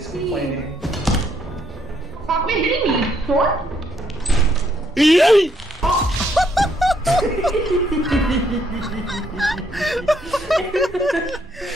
He's complaining. Stop me hitting me, short.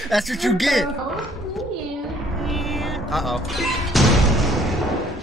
That's what you get. Uh oh.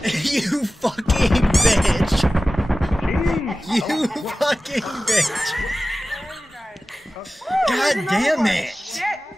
you fucking bitch. You fucking bitch. God damn it.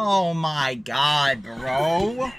Oh my god, bro.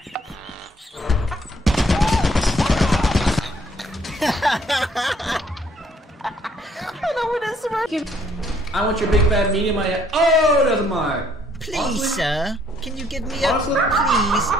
I want your big fat medium. I oh, that's mine. Please, Honestly- sir. Can you give me a Honestly- please?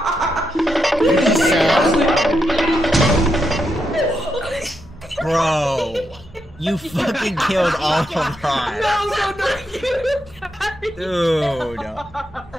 Please, sir. Bro. You fucking killed all of mine. No, no, no, you. Dude.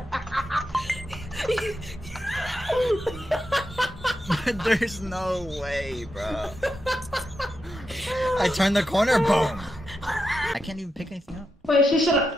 There's no way, bro. I turned the corner, boom. I can't even pick anything up. Wait, she should have.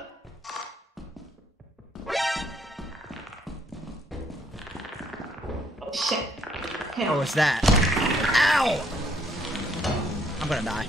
Oh shit. Hang Oh, on. it's that. Ow! I'm gonna die.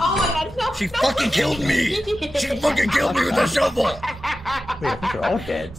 Oh my god, no. She no. fucking killed me! She fucking killed me with a shovel! Wait, I think they're all dead.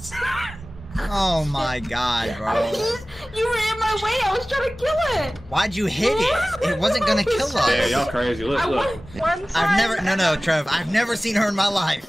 Oh my god, bro. You were in my way. I was trying to kill it. Why'd you hit it? It wasn't gonna kill us. Yeah, y'all crazy. Look, I look. want. One time, I've never, no, no, Trev, I've never seen her in my life.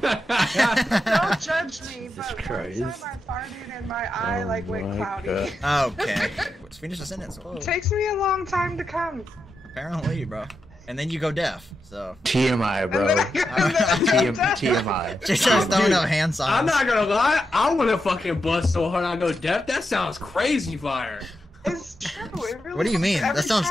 Don't judge me, but one Christ. time I farted and my eye Oh like went cloudy. God. Okay. Let's finish the sentence. Whoa. Takes me a long time to come. Apparently, bro. And then you go deaf, so. TMI, bro. And then I, and then I TM, TMI. Just starts throwing Dude, out hand signs. I'm not gonna lie. I want to fucking bust so hard I go deaf. That sounds crazy, fire. It's true. It really What do you mean? That sounds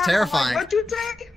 terrifying. Like, what you take?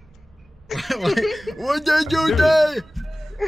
what did you do?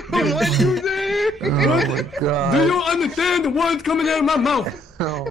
what did you take? Oh my god. Do you understand the words coming out of my mouth? Oh.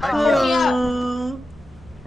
Hold me up.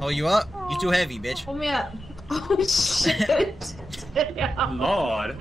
Oh, you up? You're too heavy, bitch. Hold me up. Oh shit. Damn. Lord,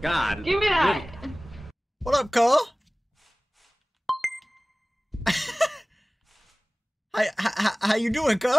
God. Give me that. What up, Cole? how, how, how you doing, cuz?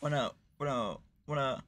What up? What up? What up?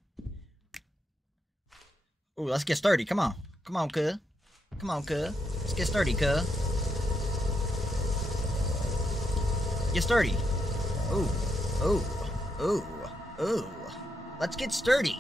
Ooh, let's get sturdy. Come on. Come on, cuz. Come on, cuz. Let's get sturdy, cuz. Get sturdy. Ooh. Ooh. Ooh. Ooh. Let's get sturdy.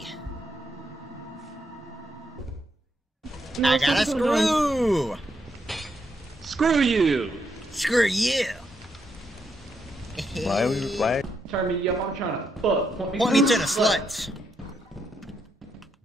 No, I got a stop doing- screw. Screw you. Screw you. Why are we why Turn me up. I'm trying to fuck. Point me to the sluts.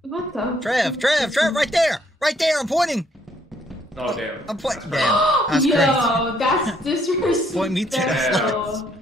What the? Trev, Trev, Trev, right there. Right there, I'm pointing. Oh damn. I'm pointing. Damn. That's Yo, crazy. that's disrespectful. Point me to the sluts.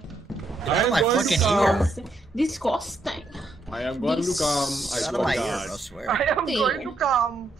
Get out of my I'm going fucking to ear. come. Disgusting. I am going to come. I swear to ear, God. bro, swear. I am going to come.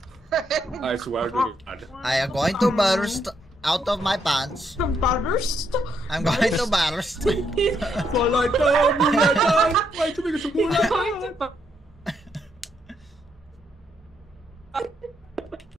I swear to God. I am going to burst out of my pants. Butters. I'm going to burst. For like the moonlight, like to make it